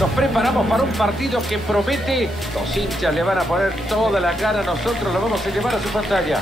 Nos preparamos para un partido que promete. Los hinchas le van a poner toda la cara. Nosotros lo vamos a llevar a su pantalla.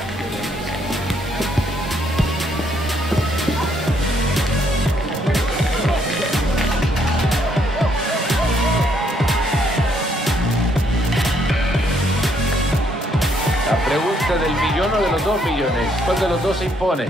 La pregunta del millón o de los dos millones. ¿Cuál de los dos se impone?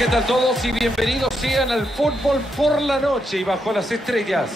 ¿Qué tal todos y bienvenidos sean al fútbol por la noche y bajo las estrellas?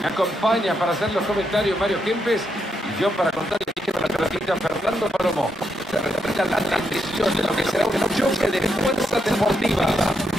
Me acompaña para hacer los comentarios Mario Kempes y yo para contar y quiero la pelotita Fernando Palomo. Se respeta la transmisión de lo que será un choque de fuerza deportiva.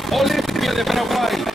Olimpia de Paraguay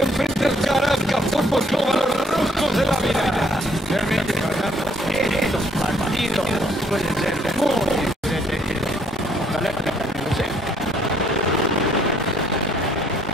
enfrenta al Caracas Fútbol Club a los rojos de la vida. Realmente Fernando, estos partidos pueden ser muy entretenidos. Ojalá que no sea.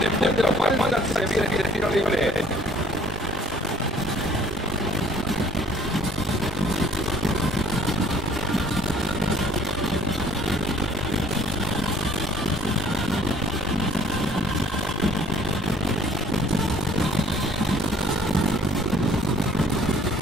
Después de la viene el tiro libre.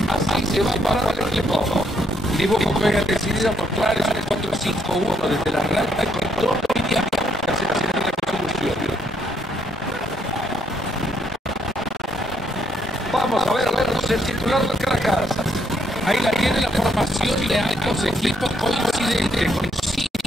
Así se va a parar el equipo. Dibujo juega decidida por Clares en el 4-5-1 desde la rata con dos líneas blancas en la segunda contribución. Vamos a ver, a vernos el titular del Caracas. Ahí la tiene la formación de ambos equipos coincidente con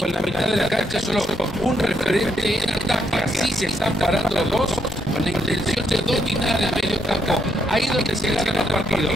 en la mitad de la cancha, solo un referente en ataque. Así se están parando los dos con la intención de dominar el medio campo. Ahí donde se ganan los partidos.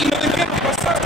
Y lo dejemos pasar.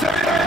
Se viene.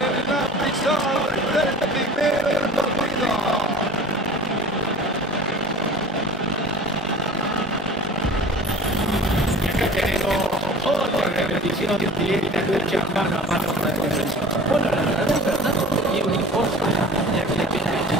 En la pisada del primer partido. Y acá tenemos repetición directa lucha mano a mano con la verdad, ya que le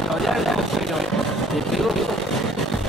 pero le pegó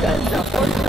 tanta fuerza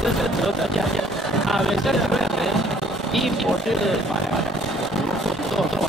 que pelota ya, ya, a besar la dos.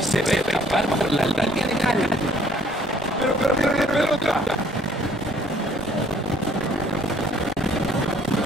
Se ve por la línea de cal. Pero, pero, pero, la pelota.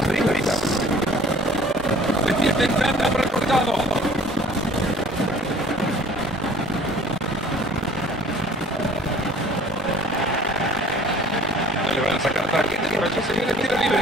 Rivas. Metía intentando por recortado. No le van a sacar tarjeta. Por eso se viene el tiro libre.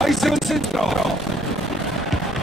Ahí se va el centro.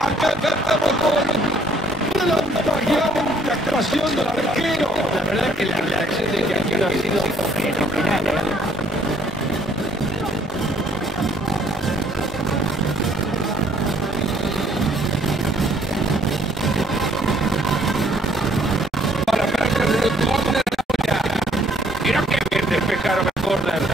Acá cantamos con una lampagueante actuación del arquero. La verdad que la reacción de arquero ha sido fenomenal.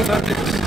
Graças a Deus.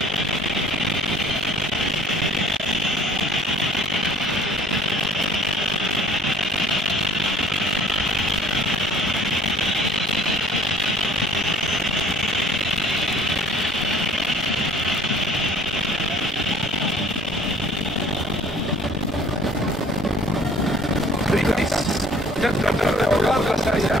Intenta tratar de ahogar la salida.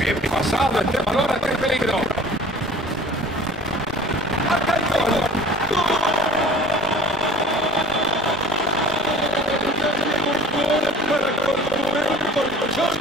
Bien pasado este hay peligro. Acá gol.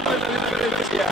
El diferencia.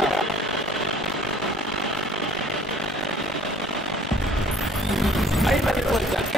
Ahí va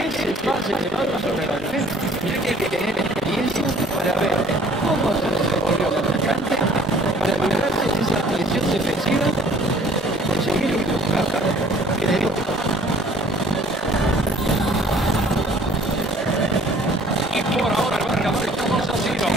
de vuelta. Ese pase de mano sobre la defensa. Mira que tener experiencia para ver cómo se desenvolvió el atacante para librarse de esa presión defensiva y conseguir un lugar que le dio. Y por ahora el marcador está 2 a 0.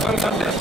Fernández.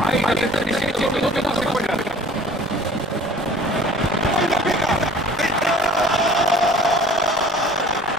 Ahí la inteligencia, pero que no se juega.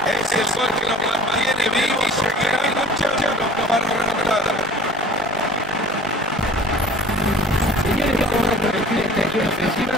Es el gol que lo mantiene vivo y seguirá luchando para rematar. Señores, vamos a repetir esta acción ofensiva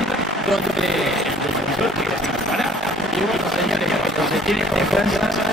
donde el defensor quiere disparar. Y bueno, señores, cuando se tiene confianza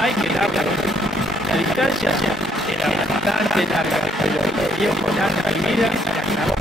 hay que darle la distancia era bastante larga, pero lo dio con alta vida y la clavó.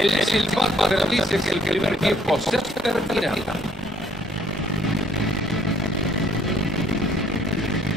El silbato dice que el primer tiempo se termina.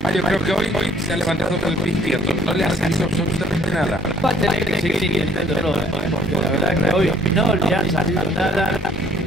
Ah, yo creo que hoy, hoy se ha levantado con el pie. No le hace absolutamente nada. Va a tener que seguir intentándolo, ¿eh? porque la verdad que hoy no le ha salido nada.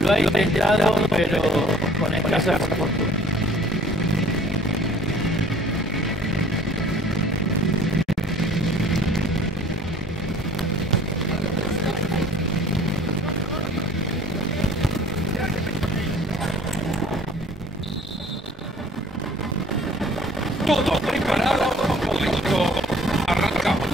Lo ha intentado, pero con escasa fortuna.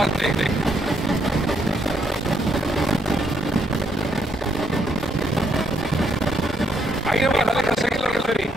Parte. Ahí nomás la deja seguir la referí.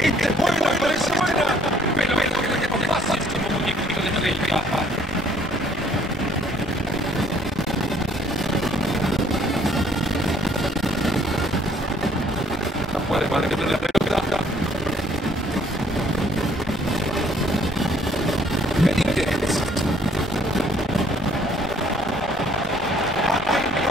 Este pueblo me parece buena, pero es lo que lleva fácil como muñequito de Madrid. No puede mantener la pelota.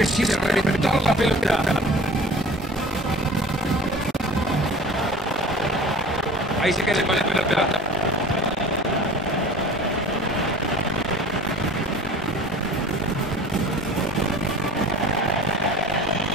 Decide reventar la pelota. Ahí se queda el de la pelota.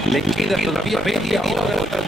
Le queda todavía media hora al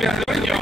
Dueño.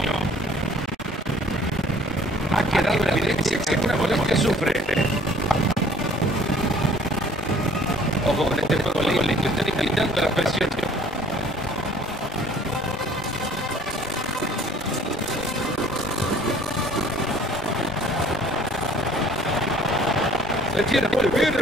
Ha quedado en evidencia que una molestia sufre. Ojo con este juego limpio, están invitando la presión. Le tiene muy bien.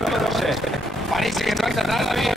Parece que anda nada bien.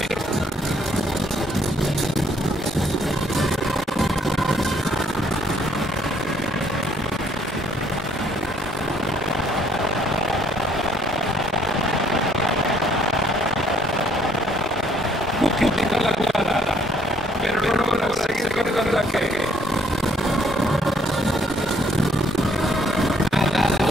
Busca la jugada, pero no logra seguir con el ataque. Ha dado todo, pero no puede poner en riesgo su equipo. Tiene que tener el cambio por la lesión. Este equipo está contando por el aplauso de su público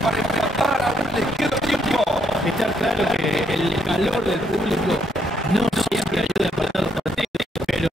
para empatar les queda tiempo. Está claro que el calor del público no siempre ayuda para los partidos, pero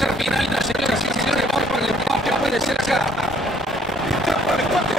la Miranda, señoras y señores, va para el empate, puede ser acá. Está para el empate.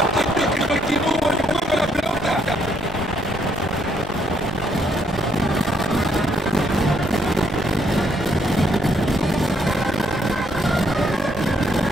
Atento que continúa el juego la pelota.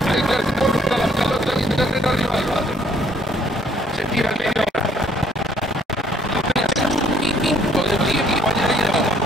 Ahí transporta la pelota en el terreno rival. Se tira al medio. Apenas un minuto de tiempo añadido.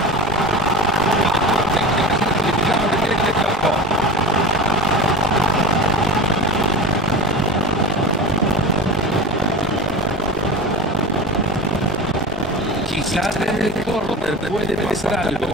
Quizás en el córner puede pensar algo.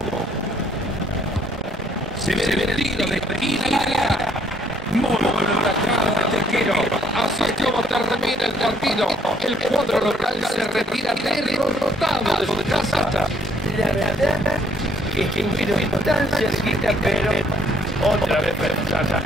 Se ve vendido de esquina y área. Muy buena atacada del tequero. Así es como termina el partido. El cuadro local se retira derrotado de su casa. La verdad es que hubieron instancias, Guita, pero otra vez pensaron,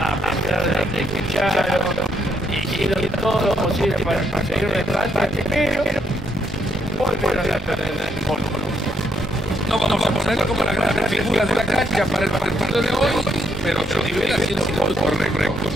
a pesar de que escucharon, hicieron todo lo posible para conseguir un empate, pero volvieron a. No vamos a ponerlo como la gran figura de la cancha para el partido de hoy, pero su nivel ha sido muy correcto.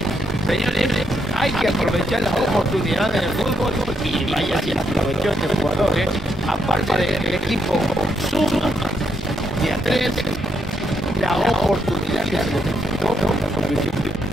Señores, hay que aprovechar las oportunidades en el fútbol y vaya si aprovechó este jugador, ¿eh? aparte del equipo suma de a tres, la oportunidad que se